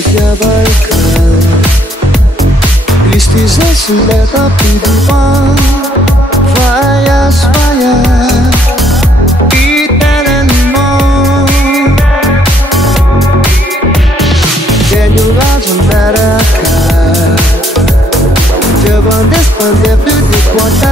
diabolical Tristeza leta pidipan Fire, fire Can you imagine better Jabon despan beauty quarter Fire,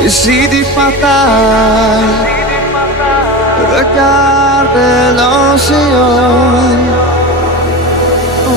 Ici di fatal Regarde l'océan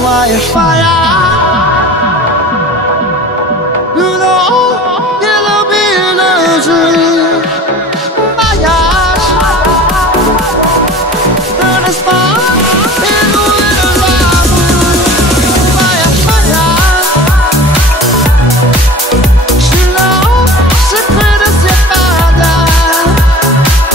Fire, fire